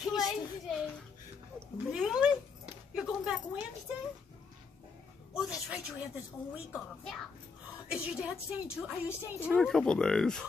Can you stay? Wednesday. Really? You're going back Wednesday? Oh, that's right. You have this whole week off. Yeah. Is your dad staying too? Are you staying too? For a couple days.